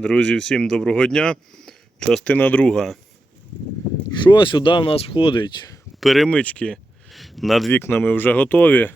Друзі, всім доброго дня. Частина друга. Що сюди в нас входить? Перемички над вікнами вже готові.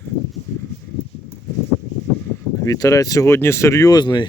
Вітерець сьогодні серйозний.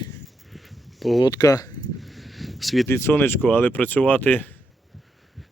Погодка світить сонечко, але працювати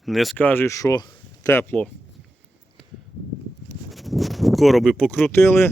не скажеш, що тепло. Короби покрутили.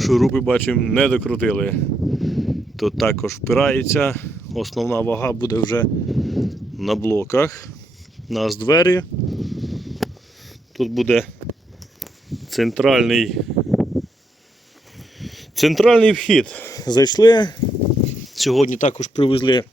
Шурупи бачимо не докрутили. Тут також впирається. Основна вага буде вже на блоках. У нас двері. Тут буде центральний центральний вхід. Зайшли. Сьогодні також привезли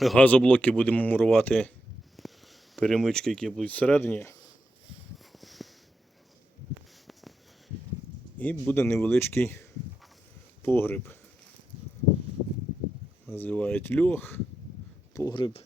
газоблоки, будемо мурувати перемички, які будуть всередині. І буде невеличкий погреб. Називають льох, погреб.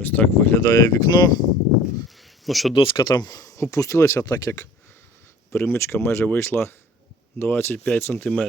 Ось так виглядає вікно. Ну, що доска там опустилася, так як перемичка майже вийшла 25 см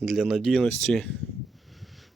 для надійності.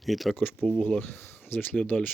І також по вуглах зайшли далі.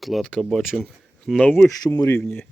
Кладка бачимо на вищому рівні.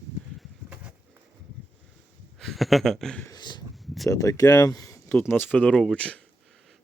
Це таке. Тут нас Федорович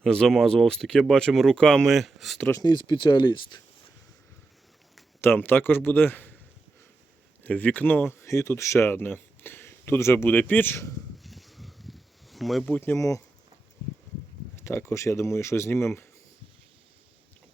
замазував таке, бачимо руками. Страшний спеціаліст. Там також буде вікно і тут ще одне. Тут вже буде піч в майбутньому. Також я думаю, що знімемо,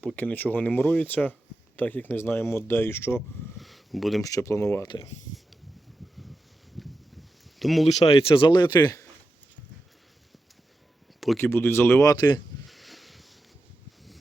поки нічого не мурується, так як не знаємо де і що, будемо ще планувати. Тому лишається залити. Поки будуть заливати,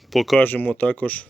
покажемо також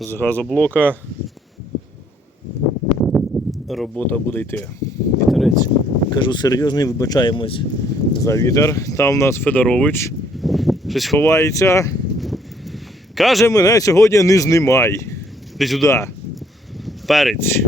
з газоблока. Робота буде йти. Вітерець. Кажу серйозний, вибачаємось за вітер. Там у нас Федорович. Щось ховається. Каже, мене сьогодні не знімай. Ти сюди. Перець.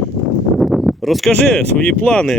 Розкажи свої плани.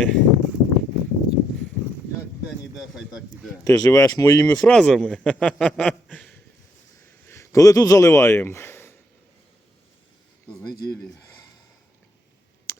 Як день іде, хай так іде. Ти живеш моїми фразами. Коли тут заливаємо? З неділі.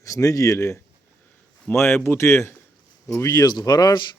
З неділі. Має бути в'їзд в гараж.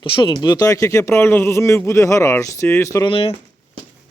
То що тут буде так, як я правильно зрозумів, буде гараж з цієї сторони.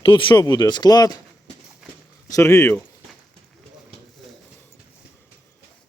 Тут що буде? Склад? Сергію.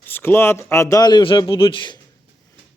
Склад, а далі вже будуть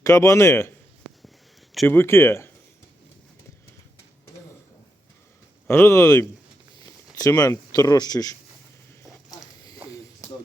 кабани. Чи бики. А що ти цемент трощиш? Треба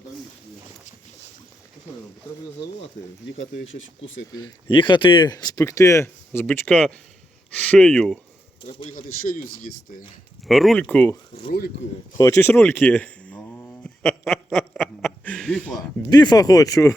буде заливати, їхати щось кусити. Їхати спекти з бичка шию, Треба поїхати шию з'їсти. рульку. Рульку. Хочеш рульки? Ну. Біфа. Біфа хочу.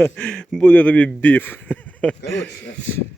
Буде тобі біф.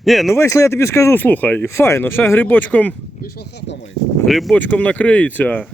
Ні, ну вийшло, я тобі скажу, слухай, файно, ще грибочком, вийшла хата майже. грибочком накриється.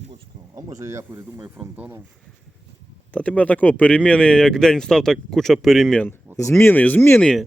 Рибочком. А може я передумаю фронтоном. Та тебе такого переміни, як день став, так куча перемін. Зміни, зміни.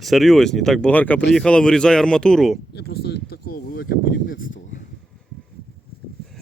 Серйозні. Так, болгарка приїхала, вирізає арматуру. Я просто такого велике будівництво.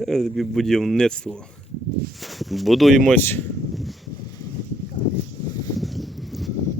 Е, тобі будівництво. Будуємось.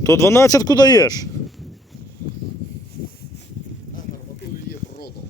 То 12 даєш? А арматури є продав.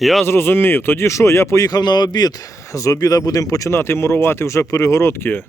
Я зрозумів. Тоді що, я поїхав на обід. З обіда будемо починати мурувати вже перегородки.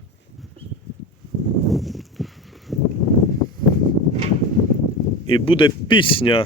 І буде пісня.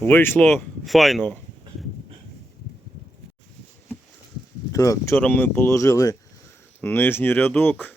Вийшло файно. Так, вчора ми положили нижній рядок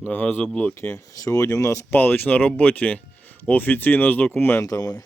на газоблоки. Сьогодні в нас палич на роботі офіційно з документами.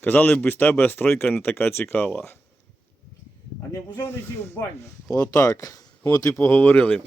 Казали б, без тебе стройка не така цікава. А не вже вони в баню? Отак. От і поговорили.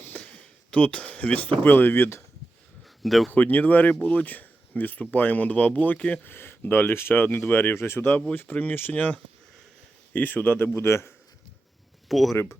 Тут відступили від де входні двері будуть. Відступаємо два блоки. Далі ще одні двері вже сюди будуть в приміщення. І сюди, де буде погреб.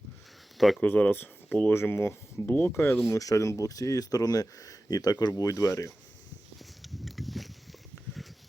Також зараз положимо блока. Я думаю, ще один блок з цієї сторони. І також будуть двері.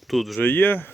Тут вже є.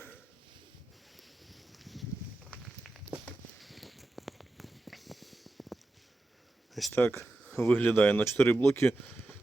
Ось так виглядає. На 4 блоки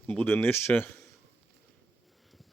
буде нижче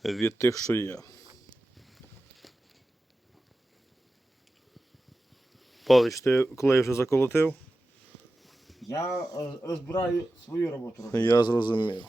від тих, що є. Палич, ти клей вже заколотив? Я е, розбираю свою роботу. роблю. Я зрозумів.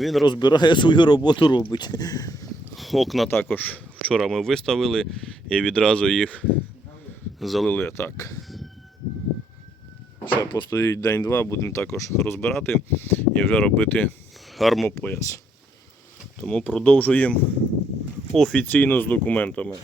Він розбирає свою роботу, робить. Окна також вчора ми виставили і відразу їх залили так. Ще постоїть день-два, будемо також розбирати і вже робити армопояс. Тому продовжуємо офіційно з документами.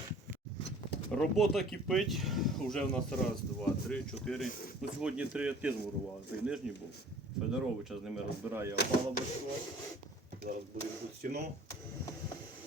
Робота кипить. Уже в нас раз, два, три, чотири. Ну сьогодні три ти змурував, цей нижній був. Федоровича з ними розбирає опала бочко. Зараз будемо тут стіну.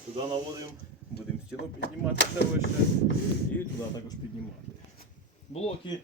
Сюди наводимо, будемо стіну піднімати ще вище і туди також піднімати. Блоки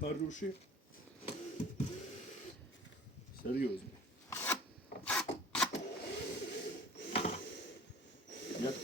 хороші. Серйозні. Як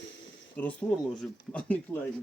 розтворило вже, а не клеїть.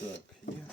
Так, є.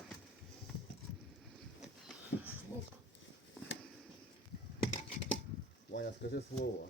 Ваня, скажи слово.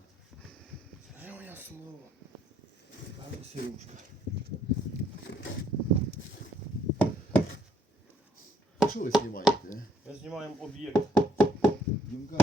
Це моє слово. Пане Сірушка. Що ви знімаєте? Ми знімаємо об'єкт. Дімка.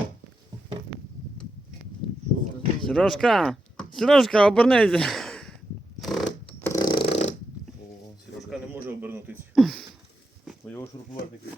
Що? Сережка! Сережка, обернися! О, Сірушка не може обернутися. Бо його шуруповерник вибіг.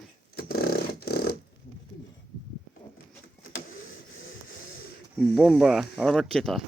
Бомба, ракета.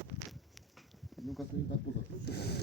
Дімка стоїть так тут.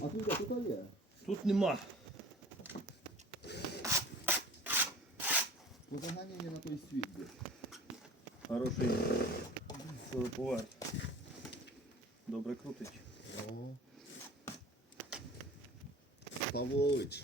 А тут, тут є. Тут нема. Погані на той світ. де. Хороший шуруповерт. Добре крутить. О. Павлович.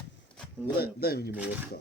Ну, Дай, дай мені молотка.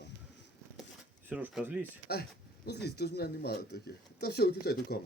Сережка, злізь. Ну злізь, то ж мене немає таких. Та все, виключай ту камеру.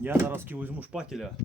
Я зараз ки візьму шпателя.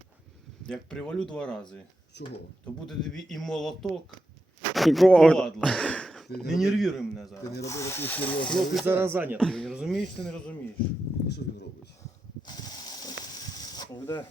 Як привалю два рази, Чого? то буде тобі і молоток, І і кого? Ти Не нервіруй мене Ти зараз. не робив таку серйозну. Хлопець зараз зайнятий, ви не розумієш, ти не розумієш. Що він робить? Веде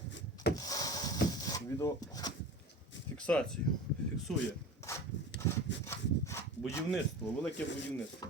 відеофіксацію. Фіксує. Будівництво, велике будівництво.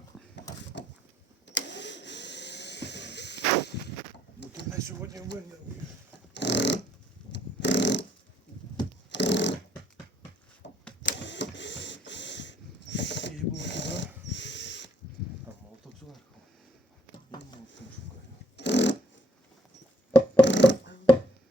Бо ти мене сьогодні.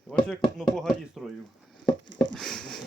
Бачиш, як ну погоді строїв.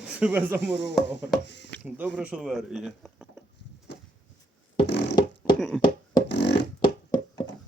Себе замурував. Добре, що двері є.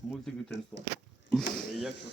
Мультик дитинства. Як що?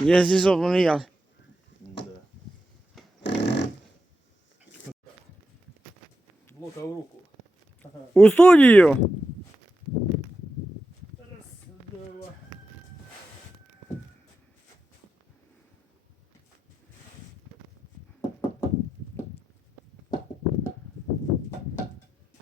Я зійшов на я. Да. Блока в руку. У студію! Раз, два.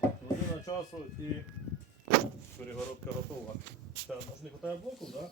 Година часу і перегородка готова. Так, ж не хватає блоку, так? Да?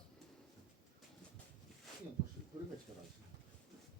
Пошли, перемичка радше.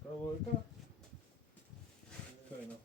Правого яка? Кайно.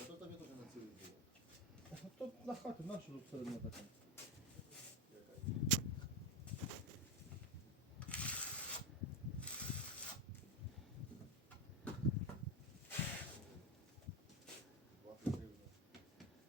А то там я теж на цілий було. Тут на хаті нашу тут середина така.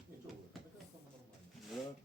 Нічого, така сама нормальна. Да.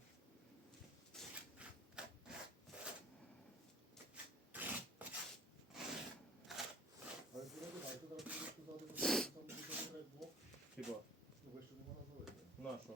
А якщо не знаю, то зараз мені сказали, що там буде забирати блок, Хіба? ну ви ще не можна залити. Наша.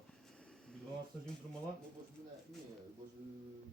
12 сантиметрів мала? Ну, бо ж мене, ні, бо ж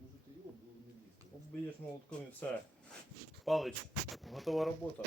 дуже ти його було не влізти. Оббиєш молотком і все. Палич, готова робота.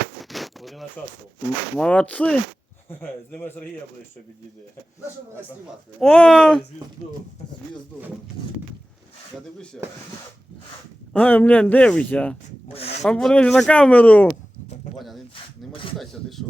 Година часу. Молодці! Зніме Сергія ближче підійде. На що мене знімати? О! Звізду. Звізду. Я дивлюся. Ай, блін, дивися. Ваня, А подивися на камеру. не, Ваня, не, не матюкайся, ти що?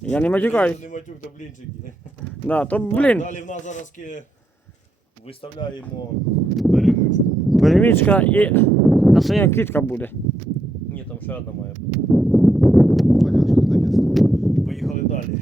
Я не матюкаю. Не матюк, то блінчики. Да, то, Так, блін, Далі в нас зараз ки- виставляємо перемичку. перемічка і остання квітка буде. Ні, там ще одна має бути. Ваня, що ти таке став? Поїхали далі.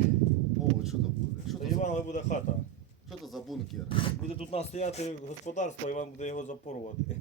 Мовить, що там буде? Що Та то, за, буде хата. що то за бункер? Буде тут настояти господарство, Іван буде його запорувати.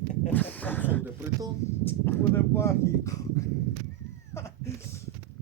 Що буде притон? Буде пахі.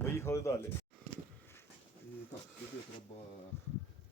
Поїхали далі. Так, сюди треба...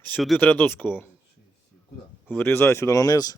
Сюди треба доску. Куди? Вирізай сюди на низ,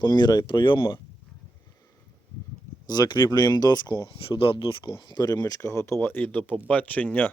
поміряй пройома. Закріплюємо доску, сюди доску. Перемичка готова і до побачення.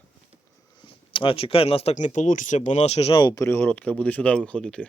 А, чекай, у нас так не вийде, бо наша жаву перегородка буде сюди виходити.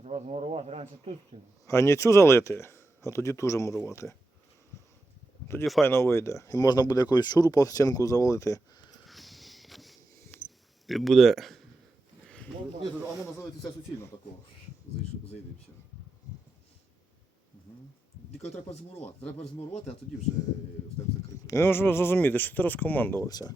Треба змурувати раніше тут. А не цю залити, а тоді ту же мурувати. Тоді файно вийде. І можна буде якусь шурупа в стінку завалити. І буде. Ні, то- а воно залитися суцільно такого. Зайдемося. Угу. Тільки треба змурувати. Треба змурувати, а тоді вже степ закрити. Я не можу зрозуміти, що ти розкомандувався.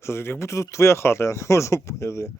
Що, як будто тут твоя хата, я не можу поняти.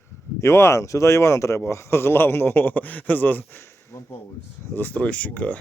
Іван, сюди Івана треба, главного за- Іван Павлович, застройщика.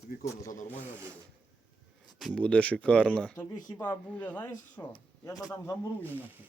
тобі комната нормальна буде? Буде шикарно. Тобі хіба буде, знаєш що? Я то там замурую нахуй.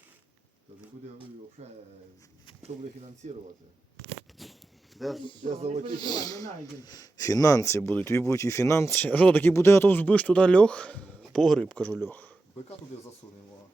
Тобі буде взагалі, хто буде фінансувати? Де, ж- де золоті? Фінанси будуть, тобі будуть і фінанси. А що таки буде, а то збиш туди льох? Погріб, кажу льох. Бика туди засунемо.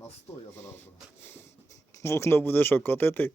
На 100 я зараз. В окно буде що котити.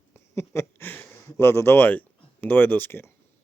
Ладно, давай. Давай доски.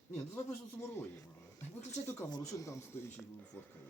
Ні, ну давай просто замуруємо. Виключай ту камеру, що ти там стоїш і фоткаєш?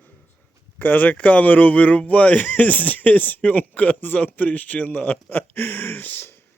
Каже, камеру вирубай, здесь зйомка запрещена.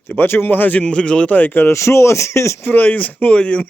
Ти бачив в магазин, мужик залітає і каже, що у вас здесь происходит?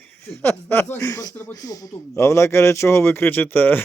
А вона каже, чого ви кричите?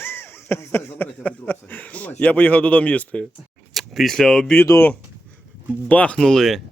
Я поїхав додому їсти. Після обіду бахнули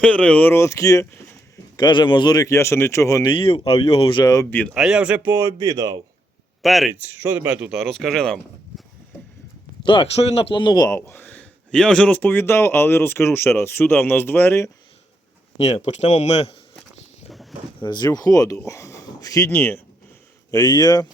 перегородки. Каже Мазурик, я ще нічого не їв, а в його вже обід. А я вже пообідав. Перець, що тебе тут? Розкажи нам. Так, що він напланував? Я вже розповідав, але розкажу ще раз. Сюди в нас двері. Ні, почнемо ми зі входу. Вхідні є.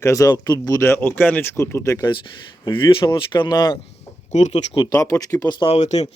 Казав, тут буде окенечко, тут якась вішалочка на курточку, тапочки поставити.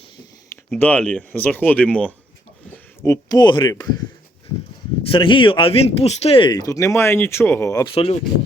Далі заходимо у погріб. Сергію, а він пустий. Тут немає нічого, абсолютно.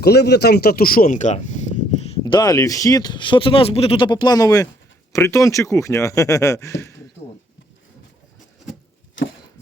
Коли буде там та тушонка? Далі вхід. Що це у нас буде тут по планове? Притон чи кухня? Притон.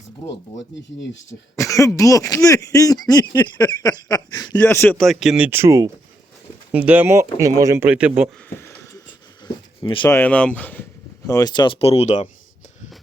Зброд, блатних і ніжчих. Блатний ні. Я ще так і не чув. Йдемо, не можемо пройти, бо мішає нам ось ця споруда.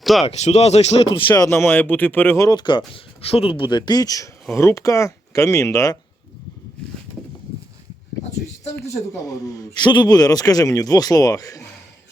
Так, сюди зайшли, тут ще одна має бути перегородка. Що тут буде? Піч, грубка, камін, да? А що, та виключай ту камеру. Що тут буде? Розкажи мені в двох словах.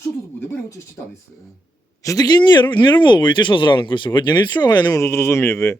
Що тут буде? Беремо чи читатись. Що такий нерв, нервовий, ти що зранку сьогодні? Нічого я не можу зрозуміти. Бери.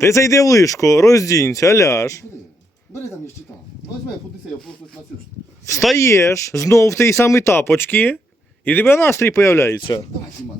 Ти зайди в лишко, роздінься, ляж. Бери. Бери там, я читав. Ну, візьми, я просто на цю. Встаєш, знов в тій самій тапочки, і тебе настрій появляється. Давай, Сіман,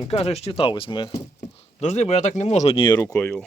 не. Кажеш, читав ми. Дожди, бо я так не можу однією рукою.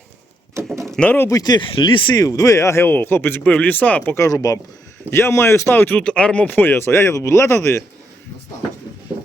Наробить тих лісів. Диви, АГО, хлопець бив ліса, покажу вам. Я маю ставити тут армопояса. Як я тут буду летати? Наставиш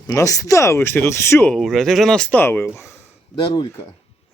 ти. Наставиш ти тут все вже, ти вже наставив. Де рулька?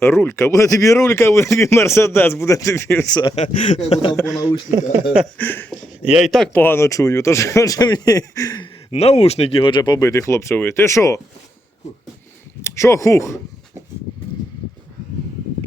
Рулька, буде тобі рулька, буде тобі мерседес, буде тобі все. Хай там по. Я і так погано чую, тож хоче мені наушники хоче побити хлопцеві. Ти що? Що, хух?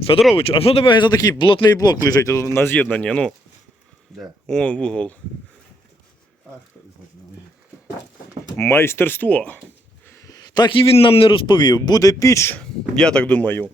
Федорович, а що тебе за такий блатний блок лежить на з'єднанні? Ну, Де? о, вугол. Ах. Майстерство. Так і він нам не розповів. Буде піч, я так думаю.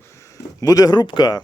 Буде грубка.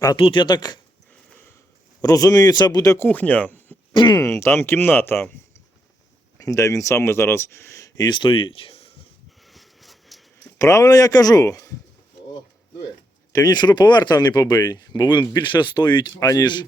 А тут я так розумію, це буде кухня. Там кімната, де він саме зараз і стоїть. Правильно я кажу? Ти мені шуруповерта не побий, бо він більше стоїть, аніж.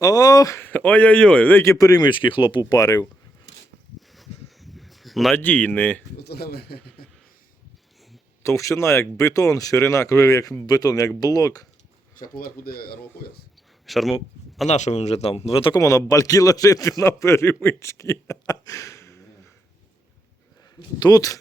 О, ой-ой-ой, які перемички хлоп упарив. Надійний. Товщина як бетон, ширина як бетон, як блок. Ще поверх буде армопояс. Шармо. А на що він вже там? Ви такому на бальки лежить на перемички. Тут.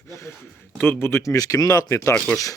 Тут будуть міжкімнатні також.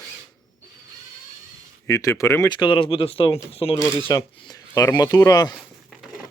І ти перемичка зараз буде встановлюватися. Арматура.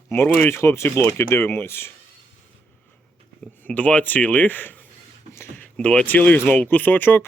Морують хлопці блоки, дивимось. Два цілих. Два цілих, знову кусочок.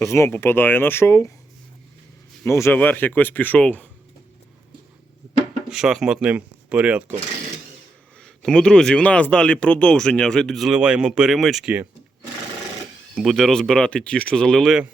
Знов попадає на шов. Ну, вже верх якось пішов шахматним порядком. Тому, друзі, в нас далі продовження. Вже йдуть заливаємо перемички. Буде розбирати ті, що залили.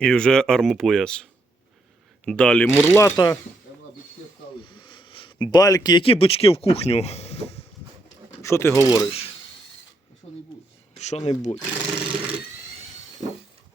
І вже армопояс. Далі мурлата. Бальки, які бички в кухню. Що ти говориш? Що-небудь.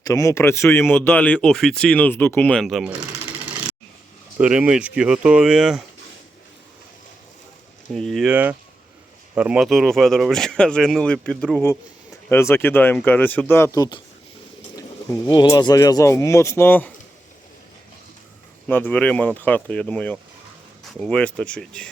Тому працюємо далі офіційно з документами. Перемички готові. Є. Арматуру Федорович каже, гнули під другу. Е, Закидаємо, каже, сюди. Тут вугла зав'язав моцно. Над дверима, над хатою, я думаю, вистачить.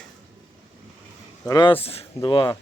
Раз, два.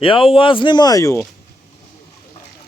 Я у вас не маю.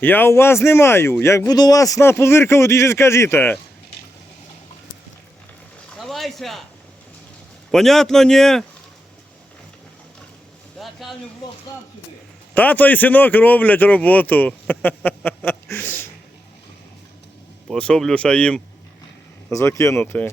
Я у вас не маю. Як буду у вас на подвірку, тоді скажіть. Давайся! Понятно, ні? Я камню в лоб сам сюди. Тато і синок роблять роботу. Пособлюша їм закинути.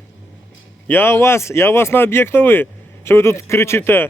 Я у вас, я у вас на об'єктовий. Що ви тут кричите?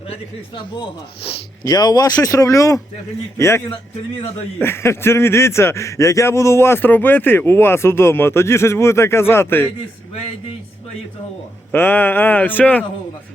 Ради Христа Бога. Я у вас щось роблю? Це вже не Як- тюрмі, тюрмі надоїть. В тюрмі, дивіться, як я буду у вас робити, у вас удома, тоді щось будете казати. Вийдіть, вийдіть свої того. А, а, все?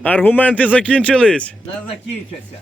Аргументи закінчились. Зараз закінчаться.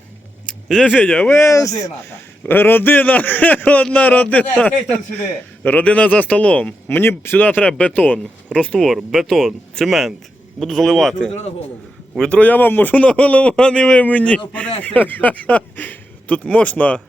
Федя, ви с- Родина там. родина, одна родина. Де, там сюди. Родина за столом. Мені сюди треба бетон, роствор, бетон, цемент. Буду заливати. Відро на голову. Відро я вам можу на голову, а не ви мені. Воно впаде. Тут можна.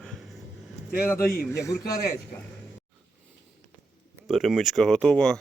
Це надоїм, як гурка речка. Перемичка готова.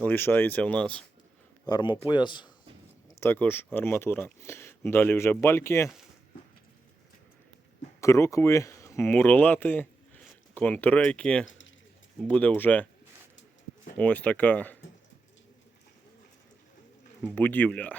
Лишається в нас армопояс, також арматура. Далі вже бальки, крокви, мурлати, контрейки. Буде вже ось така будівля.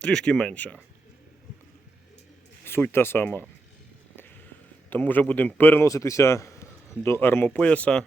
Трішки менша. Суть та сама. Тому вже будемо переноситися до армопояса.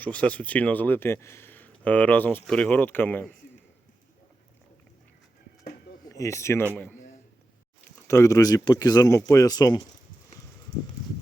Щоб все суцільно залити е, разом з перегородками і стінами. Так, друзі, поки з армопоясом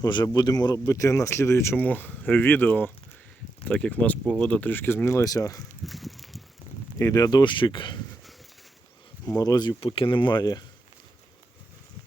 вже будемо робити на слідуючому відео. Так як в нас погода трішки змінилася. Йде дощик. Морозів поки немає.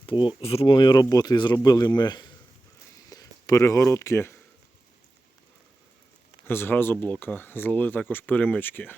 По зробленої роботи зробили ми перегородки з газоблока, злили також перемички.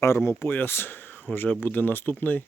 Армопояс вже буде наступний.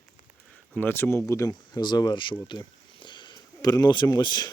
На цьому будемо завершувати. Переносимось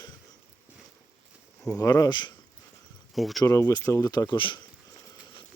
в гараж. Вчора виставили також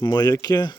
маяки.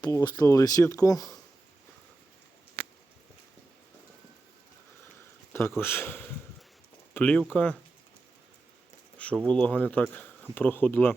Поставили сітку. Також плівка, щоб волога не так проходила.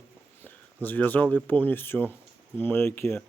Зв'язали повністю маяки.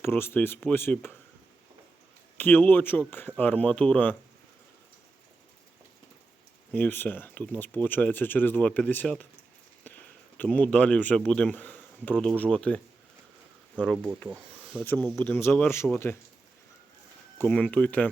Простий спосіб. Кілочок, арматура. І все. Тут у нас виходить через 2,50. Тому далі вже будемо продовжувати роботу. на цьому будемо завершувати. Коментуйте,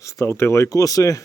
ставте лайкоси,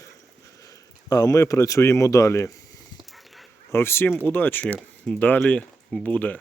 а ми працюємо далі. Всім удачі! Далі буде.